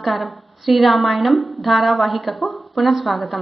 నమస్కారం. శ్రీరామాయణం ధారావాహికకు పునఃస్వాగతం.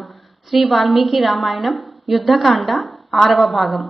శ్రీ వాల్మీకి రామాయణం యుద్ధకాండ ఆరవ భాగం.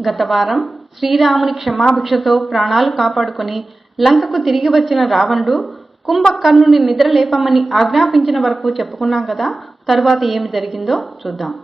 గత వారం శ్రీరాముని క్షమాభిక్షతో ప్రాణాలు కాపాడుకొని లంకకు తిరిగి వచ్చిన రావణుడు కుంభకర్ణుని నిద్రలేపమని ఆజ్ఞాపించిన వరకు చెప్పుకున్నాం కదా తరువాత ఏమి జరిగిందో చూద్దాం.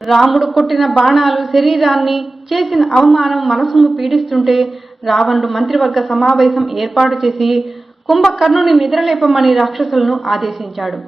రాముడు కొట్టిన బాణాలు శరీరాన్ని చేసిన అవమానం మనసును పీడిస్తుంటే రావణుడు మంత్రివర్గ సమావేశం ఏర్పాటు చేసి కుంభకర్ణుని నిద్రలేపమని రాక్షసులను ఆదేశించాడు.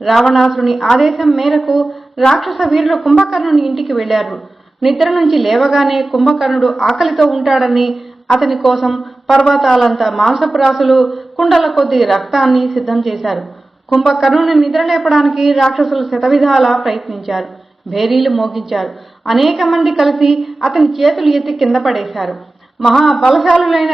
రావణాసురుని ఆదేశం మేరకు రాక్షస వీరులు కుంభకర్ణుని ఇంటికి వెళ్ళారు నిద్ర నుంచి లేవగానే కుంభకర్ణుడు ఆకలితో ఉంటాడని అతని కోసం పర్వతాలంతా మాంసపురాసులు కుండల కొద్ది రక్తాన్ని సిద్ధం చేశారు. కుంభకర్ణుని నిద్రలేపడానికి రాక్షసులు శతవిధాలా ప్రయత్నించారు. భేరీలు మోగించారు. అనేక మంది కలిసి అతని చేతులు ఎత్తి కింద పడేశారు. మహాబలశాలులైన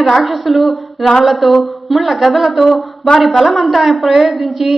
రాక్షసులు రాళ్ళతో ముళ్ళ గదలతో వారి బలమంతా ప్రయోగించి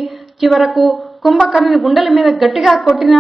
చివరకు కుంభకర్ణుని గుండెల మీద గట్టిగా కొట్టిన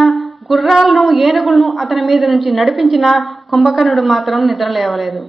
గుర్రాలను ఏనుగులను అతని మీద నుంచి నడిపించిన కుంభకర్ణుడు మాత్రం నిద్రలేవలేదు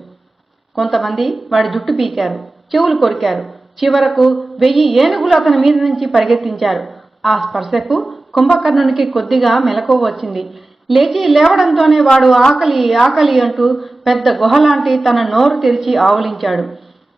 కొంతమంది వాడి జుట్టు పీకారు చెవులు కొరికారు. చివరకు వెయ్యి ఏనుగులు అతని మీద నుంచి పరిగెత్తించారు. ఆ స్పర్శకు కుంభకర్ణునికి కొద్దిగా మెలకువ వచ్చింది. లేచి లేవడంతోనే వాడు ఆకలి ఆకలి అంటూ పెద్ద గుహలాంటి తన నోరు తెరిచి ఆవులించాడు.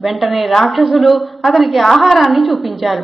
వెంటనే రాక్షసులు అతనికి ఆహారాన్ని చూపించారు.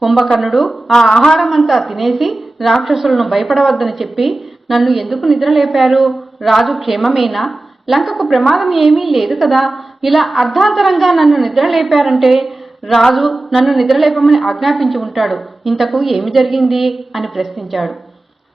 కుంభకర్ణుడు ఆ ఆహారం అంతా తినేసి రాక్షసులను భయపడవద్దని చెప్పి నన్ను ఎందుకు నిద్రలేపారు? రాజు క్షేమమేనా? లంకకు ప్రమాదం ఏమీ లేదు కదా. ఇలా అర్ధాంతరంగా నన్ను నిద్రలేపారంటే రాజు నన్ను నిద్రలేపమని ఆజ్ఞాపించి ఉంటాడు. ఇంతకు ఏమి జరిగింది? అని ప్రశ్నించాడు.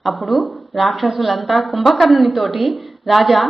అప్పుడు రాక్షసులంతా కుంభకర్ణునితోటి రాజా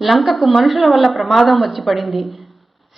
లంకకు మనుషుల వల్ల ప్రమాదం వచ్చి పడింది.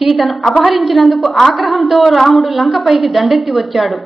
సీతను అపహరించినందుకు ఆగ్రహంతో రాముడు లంకపైకి దండెత్తి వచ్చాడు.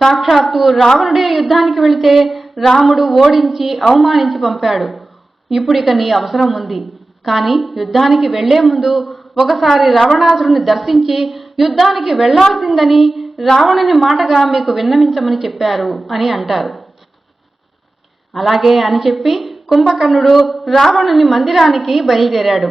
సాక్షాత్తు రావణుడే యుద్ధానికి వెళితే రాముడు ఓడించి అవమానించి పంపాడు. ఇప్పుడిక నీ అవసరం ఉంది. కానీ యుద్ధానికి వెళ్ళే ముందు ఒకసారి రావణాసురుని దర్శించి యుద్ధానికి వెళ్ళాల్సిందని రావణుని మాటగా మీకు విన్నవించమని చెప్పారు అని అంటారు. అలాగే అని చెప్పి కుంభకర్ణుడు రావణుని మందిరానికి బయలుదేరాడు.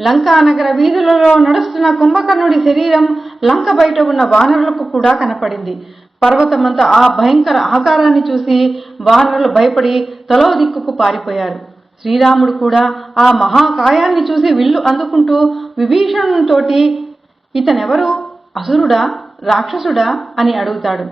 లంకా నగర వీధులలో నడుస్తున్న కుంభకర్ణుడి శరీరం లంక బయట ఉన్న వానరులకు కూడా కనపడింది. పర్వతమంతా ఆ భయంకర ఆకారాన్ని చూసి వానరులు భయపడి తలో దిక్కుకు పారిపోయారు. శ్రీరాముడు కూడా ఆ మహాకాయాన్ని చూసి విల్లు అందుకుంటూ విభీషణునితోటి ఇతనెవరు? అసురుడా? రాక్షసుడా? అని అడుగుతాడు.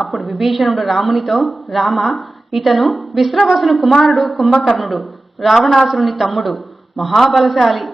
అప్పుడు విభీషణుడు రామునితో రామ ఇతను విశ్రవసుని కుమారుడు కుంభకర్ణుడు రావణాసురుని తమ్ముడు మహాబలశాలి.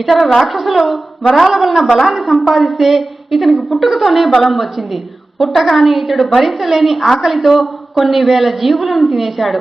ఇతర రాక్షసులు వరాల వలన బలాన్ని సంపాదిస్తే ఇతనికి పుట్టుకతోనే బలం వచ్చింది. పుట్టగానే ఇతడు భరించలేని ఆకలితో కొన్ని వేల జీవులను తినేశాడు.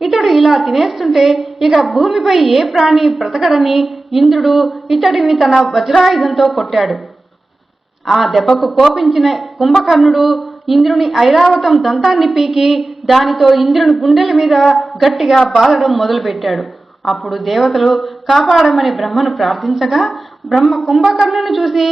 ఇతడు ఇలా తినేస్తుంటే ఇక భూమిపై ఏ ప్రాణి బ్రతకడని ఇంద్రుడు ఇతడిని తన వజ్రాయుధంతో కొట్టాడు. ఆ దెబ్బకు కోపించిన కుంభకర్ణుడు ఇంద్రుని ఐరావతం దంతాన్ని పీకి దానితో ఇంద్రుని గుండెల మీద గట్టిగా బాధడం మొదలుపెట్టాడు. అప్పుడు దేవతలు కాపాడమని బ్రహ్మను ప్రార్థించగా బ్రహ్మ కుంభకర్ణుని చూసి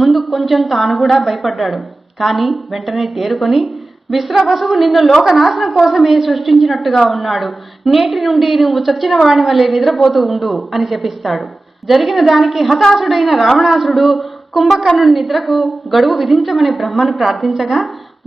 ముందు కొంచెం తాను కూడా భయపడ్డాడు. కానీ వెంటనే తేరుకొని విశ్రవసువు నిన్ను లోకనాశనం కోసమే సృష్టించినట్టుగా ఉన్నాడు. నేటి నుండి నువ్వు చచ్చిన వాణి వల్లే నిద్రపోతూ ఉండు అని చెప్పిస్తాడు. జరిగిన దానికి హతాశుడైన రావణాసురుడు కుంభకర్ణుని నిద్రకు గడువు విధించమని బ్రహ్మను ప్రార్థించగా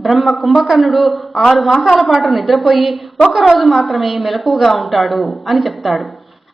బ్రహ్మ కుంభకర్ణుడు ఆరు మాసాల పాటు నిద్రపోయి ఒకరోజు మాత్రమే మెలకుగా ఉంటాడు అని చెప్తాడు.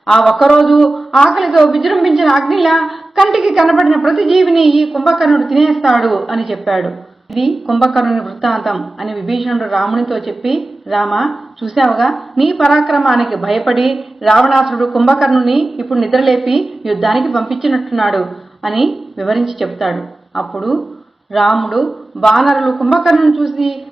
ఆ ఒక్కరోజు ఆకలితో విజృంభించిన అగ్నిలా కంటికి కనబడిన ప్రతి జీవిని ఈ కుంభకర్ణుడు తినేస్తాడు అని చెప్పాడు. ఇది కుంభకర్ణుని వృత్తాంతం అని విభీషణుడు రామునితో చెప్పి రామ చూశావుగా నీ పరాక్రమానికి భయపడి రావణాసురుడు కుంభకర్ణుని ఇప్పుడు నిద్రలేపి యుద్ధానికి పంపించినట్టున్నాడు. అని వివరించి చెప్తాడు అప్పుడు రాముడు బాణరులు కుంభకర్ణుని చూసి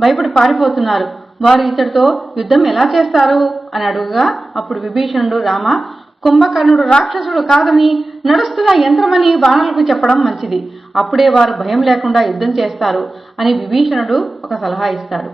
భయపడి పారిపోతున్నారు. వారు ఇతడితో యుద్ధం ఎలా చేస్తారు? అని అడుగుగా అప్పుడు విభీషణుడు రామ కుంభకర్ణుడు రాక్షసుడు కాదని నడుస్తున్న యంత్రమని వానరులకు చెప్పడం మంచిది. అప్పుడే వారు భయం లేకుండా యుద్ధం చేస్తారు అని విభీషణుడు ఒక సలహా ఇస్తాడు.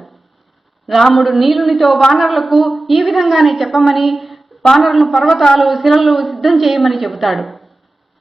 రాముడు నీలునితో వానరులకు ఈ విధంగానే చెప్పమని వానరులను పర్వతాలు శిలలు సిద్ధం చేయమని చెబుతాడు.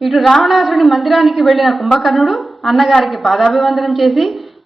ఇటు రావణాసురుని మందిరానికి వెళ్ళిన కుంభకర్ణుడు అన్నగారికి పాదాభివందనం చేసి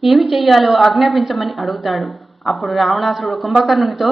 ఏమి చెయ్యాలో ఆజ్ఞాపించమని అడుగుతాడు. అప్పుడు రావణాసురుడు కుంభకర్ణునితో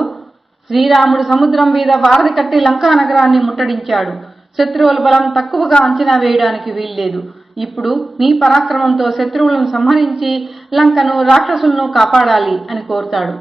శ్రీరాముడు సముద్రం మీద వారధి కట్టి లంకా నగరాన్ని ముట్టడించాడు. శత్రువుల బలం తక్కువగా అంచనా వేయడానికి వీల్లేదు. ఇప్పుడు నీ పరాక్రమంతో శత్రువులను సంహరించి లంకను రాక్షసులను కాపాడాలి అని కోరుతాడు.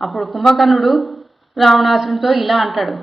అప్పుడు కుంభకర్ణుడు రావణాసురునితో ఇలా అంటాడు.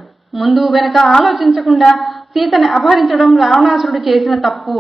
ముందు వెనక ఆలోచించకుండా సీతని అపహరించడం రావణాసురుడు చేసిన తప్పు.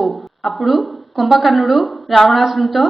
అప్పుడు కుంభకర్ణుడు రావణాసురునితో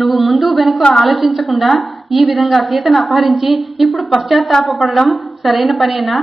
నువ్వు ముందు వెనుక ఆలోచించకుండా ఈ విధంగా సీతను అపహరించి ఇప్పుడు పశ్చాత్తాపడడం సరైన పనేనా?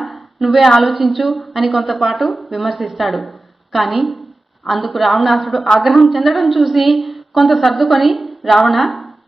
నువ్వే ఆలోచించు అని కొంతపాటు విమర్శిస్తాడు. కానీ అందుకు రావణాసుడు ఆగ్రహం చెందడం చూసి కొంత సర్దుకొని రావణ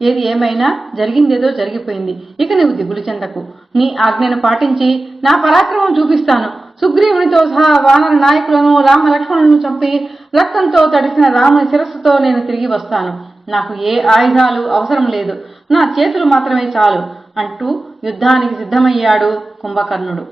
ఏది ఏమైనా జరిగిందేదో జరిగిపోయింది. ఇక నువ్వు దిగులు చెందకు. నీ ఆజ్ఞను పాటించి నా పరాక్రమం చూపిస్తాను. సుగ్రీవునితో సహా వానర నాయకులను రామ లక్ష్మణులను చంపి రక్తంతో తడిసిన రాముని శిరస్సుతో నేను తిరిగి వస్తాను. నాకు ఏ ఆయుధాలు అవసరం లేదు. నా చేతులు మాత్రమే చాలు అంటూ యుద్ధానికి సిద్ధమయ్యాడు కుంభకర్ణుడు.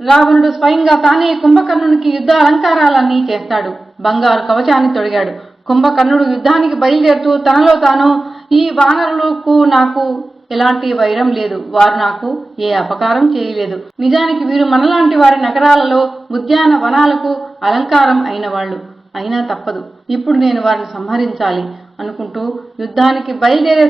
రావణుడు స్వయంగా తానే కుంభకర్ణునికి యుద్ధ అలంకారాలన్నీ చేస్తాడు. బంగారు కవచాన్ని తొడిగాడు. కుంభకర్ణుడు యుద్ధానికి బయలుదేరుతూ తనలో తాను ఈ వానరులకు నాకు ఎలాంటి వైరం లేదు. వారు నాకు ఏ అపకారం చేయలేదు. నిజానికి వీరు మనలాంటి వారి నగరాలలో ఉద్యాన వనాలకు అలంకారం అయిన వాళ్ళు అయినా తప్పదు. ఇప్పుడు నేను వారిని సంహరించాలి అనుకుంటూ యుద్ధానికి బయలుదేరే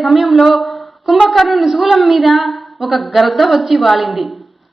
సమయంలో కుంభకర్ణుని శూలం మీద ఒక గరద్ద వచ్చి వాలింది.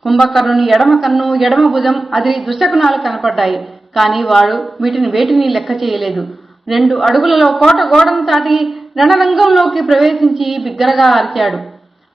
కుంభకర్ణుని ఎడమ కన్ను ఎడమ భుజం అదిరి దుష్టకుణాలు కనపడ్డాయి. కానీ వాడు వీటిని వేటిని లెక్క చేయలేదు. రెండు అడుగులలో కోట గోడను దాటి రణరంగంలోకి ప్రవేశించి బిగ్గరగా అరిచాడు.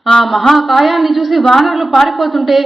ఆ మహాకాయాన్ని చూసి వానరులు పారిపోతుంటే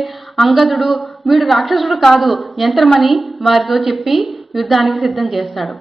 అంగదుడు వీడు రాక్షసుడు కాదు యంత్రమని వారితో చెప్పి యుద్ధానికి సిద్ధం చేస్తాడు.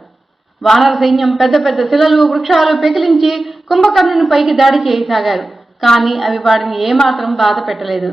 వానర సైన్యం పెద్ద పెద్ద శిలలు వృక్షాలు పెకిలించి కుంభకర్ణుని పైకి దాడి చేయసాగారు. కానీ అవి వాడిని ఏమాత్రం బాధ పెట్టలేదు.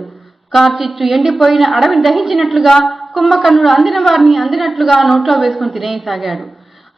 కార్చిచ్చు ఎండిపోయిన అడవిని దహించినట్లుగా కుంభకర్ణుడు అందిన వారిని అందినట్లుగా నోట్లో వేసుకుని తినేయసాగాడు.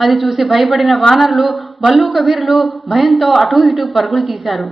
అది చూసి భయపడిన వానరులు బల్లూక వీరులు భయంతో అటూ ఇటూ పరుగులు తీశారు.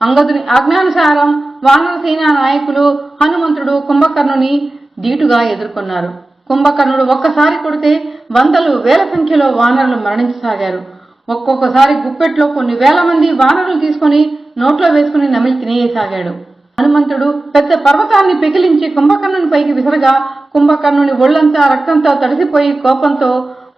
అంగదుని ఆజ్ఞానుసారం వానర సేనా నాయకులు హనుమంతుడు కుంభకర్ణుని ధీటుగా ఎదుర్కొన్నారు. కుంభకర్ణుడు ఒక్కసారి కొడితే వందలు వేల సంఖ్యలో వానరులు మరణించసాగారు. ఒక్కొక్కసారి గుప్పెట్లో కొన్ని వేల మంది వానరులు తీసుకొని నోట్లో వేసుకుని నమిలి తినేయసాగాడు. హనుమంతుడు పెద్ద పర్వతాన్ని పెకిలించి కుంభకర్ణుని పైకి విసరగా కుంభకర్ణుని ఒళ్ళంతా రక్తంతో తడిసిపోయి కోపంతో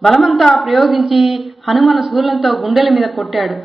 బలమంతా ప్రయోగించి హనుమన శూలంతో గుండెల మీద కొట్టాడు.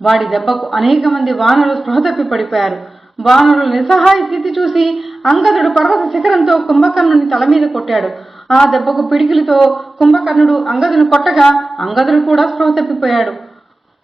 వాడి దెబ్బకు అనేక మంది వానరులు స్పృహ తప్పి పడిపోయారు. వానరుల నిస్సహాయ స్థితి చూసి అంగదుడు పర్వత శిఖరంతో కుంభకర్ణుని తల మీద కొట్టాడు. ఆ దెబ్బకు పిడికిలితో కుంభకర్ణుడు అంగదుని కొట్టగా అంగదుడు కూడా స్పృహ తప్పిపోయాడు.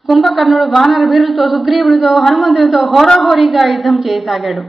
కుంభకర్ణుడు వానర వీరులతో సుగ్రీవుడితో హనుమంతునితో హోరాహోరీగా యుద్ధం చేయసాగాడు.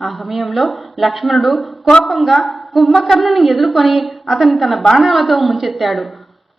ఆ సమయంలో లక్ష్మణుడు కోపంగా కుంభకర్ణుని ఎదుర్కొని అతని తన బాణాలతో ముంచెత్తాడు.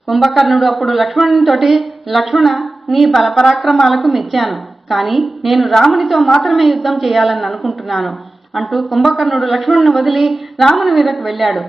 కుంభకర్ణుడు అప్పుడు లక్ష్మణునితోటి లక్ష్మణ నీ బలపరాక్రమాలకు మెచ్చాను. కానీ నేను రామునితో మాత్రమే యుద్ధం చేయాలని అనుకుంటున్నాను అంటూ కుంభకర్ణుడు లక్ష్మణుని వదిలి రాముని మీదకు వెళ్ళాడు.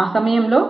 ఆ సమయంలో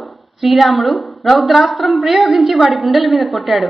శ్రీరాముడు రౌద్రాస్త్రం ప్రయోగించి వాడి గుండెల మీద కొట్టాడు.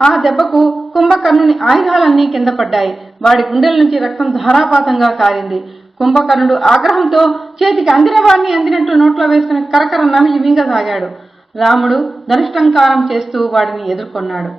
ఆ దెబ్బకు కుంభకర్ణుని ఆయుధాలన్నీ కింద పడ్డాయి. వాడి గుండెల నుంచి రక్తం ధారాపాతంగా కారింది. కుంభకర్ణుడు ఆగ్రహంతో చేతికి అందిన వాడిని అందినట్టు నోట్లో వేసుకుని కరకర నమిలి మింగసాగాడు రాముడు ధనుష్టంకారం చేస్తూ వాడిని ఎదుర్కొన్నాడు.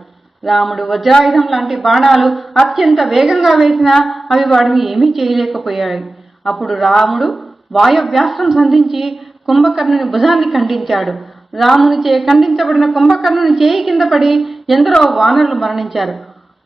రాముడు వజ్రాయుధం లాంటి బాణాలు అత్యంత వేగంగా వేసినా అవి వాడిని ఏమీ చేయలేకపోయాయి. అప్పుడు రాముడు వాయవ్యాస్త్రం సంధించి కుంభకర్ణుని భుజాన్ని ఖండించాడు. రాముని చే ఖండించబడిన కుంభకర్ణుని చేయి కింద పడి ఎందరో వానరులు మరణించారు.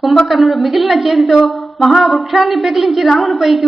కుంభకర్ణుడు మిగిలిన చేతితో మహావృక్షాన్ని పెకిలించి రాముని పైకి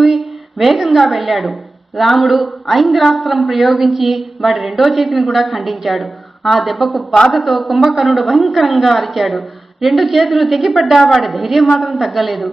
వేగంగా వెళ్ళాడు. రాముడు ఐంద్రాస్త్రం ప్రయోగించి వాడి రెండో చేతిని కూడా ఖండించాడు. ఆ దెబ్బకు బాధతో కుంభకర్ణుడు భయంకరంగా అరిచాడు. రెండు చేతులు తెగిపడ్డా వాడి ధైర్యం మాత్రం తగ్గలేదు.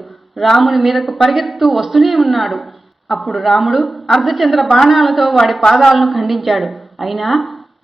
రాముని మీదకు పరిగెత్తు వస్తూనే ఉన్నాడు. అప్పుడు రాముడు అర్ధచంద్ర బాణాలతో వాడి పాదాలను ఖండించాడు. అయినా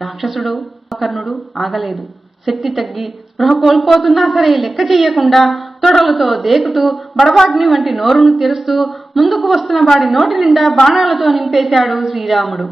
రాక్షసుడు కర్ణుడు ఆగలేదు. శక్తి తగ్గి స్పృహ కోల్పోతున్నా సరే లెక్క చెయ్యకుండా తొడలతో దేకుతూ బడవాగ్ని వంటి నోరును తెరుస్తూ ముందుకు వస్తున్న వాడి నోటి నిండా బాణాలతో నింపేశాడు శ్రీరాముడు.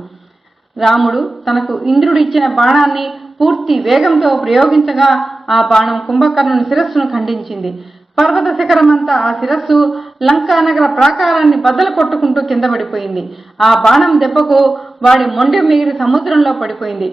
రాముడు తనకు ఇంద్రుడిచ్చిన బాణాన్ని పూర్తి వేగంతో ప్రయోగించగా ఆ బాణం కుంభకర్ణుని శిరస్సును ఖండించింది. పర్వత శిఖరమంతా ఆ శిరస్సు లంకానగర ప్రాకారాన్ని బద్దలు కొట్టుకుంటూ కింద పడిపోయింది. ఆ బాణం దెబ్బకు వాడి మొండి మిగిలి సముద్రంలో పడిపోయింది.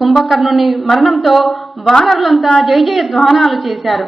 కుంభకర్ణుని మరణంతో వానరులంతా జయ జయ ధ్వానాలు చేశారు.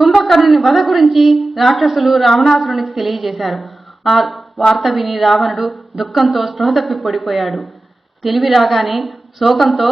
కుంభకర్ణుని వధ గురించి రాక్షసులు రావణాసురునికి తెలియజేశారు. ఆ వార్త విని రావణుడు దుఃఖంతో స్పృహ తప్పి పడిపోయాడు. తెలివి రాగానే శోకంతో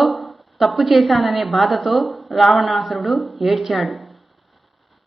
తప్పు చేశాననే బాధతో రావణాసురుడు ఏడ్చాడు.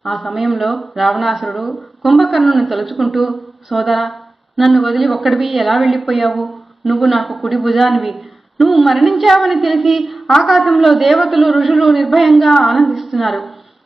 ఆ సమయంలో రావణాసురుడు కుంభకర్ణుని తలుచుకుంటూ సోదరా నన్ను వదిలి ఒక్కడివి ఎలా వెళ్ళిపోయావు? నువ్వు నాకు కుడి భుజానివి. నువ్వు మరణించావని తెలిసి ఆకాశంలో దేవతలు ఋషులు నిర్భయంగా ఆనందిస్తున్నారు.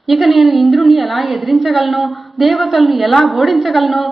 ఇక నేను ఇంద్రుని ఎలా ఎదిరించగలను? దేవతలను ఎలా ఓడించగలను?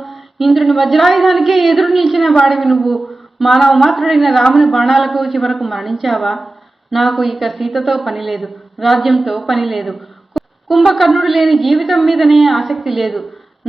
ఇంద్రుని వజ్రాయుధానికే ఎదురు నిలిచిన వాడివి నువ్వు. మానవ మాత్రుడైన రాముని బాణాలకు చివరకు మరణించావా? నాకు ఇక సీతతో పని లేదు రాజ్యంతో పని లేదు. కుంభకర్ణుడు లేని జీవితం మీదనే ఆసక్తి లేదు.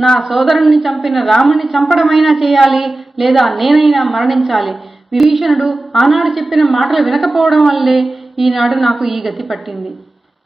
నా సోదరుణ్ణి చంపిన రాముణ్ణి చంపడమైనా చేయాలి లేదా నేనైనా మరణించాలి? విభీషణుడు ఆనాడు చెప్పిన మాటలు వినకపోవడం వల్లే ఈనాడు నాకు ఈ గతి పట్టింది.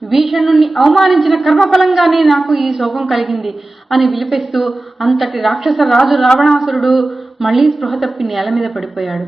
విభీషణుణ్ణి అవమానించిన కర్మఫలంగానే నాకు ఈ శోకం కలిగింది అని విలిపిస్తూ అంతటి రాక్షస రాజు రావణాసురుడు మళ్ళీ స్పృహ తప్పి నేల మీద పడిపోయాడు.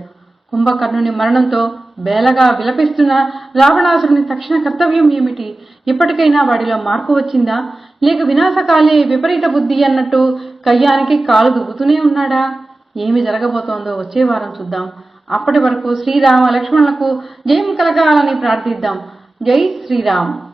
కుంభకర్ణుని మరణంతో బేలగా విలపిస్తున్న రావణాసురుని తక్షణ కర్తవ్యం ఏమిటి? ఇప్పటికైనా వాడిలో మార్పు వచ్చిందా? లేక వినాశకాలే విపరీత బుద్ధి అన్నట్టు కయ్యానికి కాలు దువ్వుతూనే ఉన్నాడా? ఏమి జరగబోతోందో వచ్చే వారం చూద్దాం. అప్పటి వరకు శ్రీరామ లక్ష్మణులకు జయం కలగాలని ప్రార్థిద్దాం. జై శ్రీరామ్.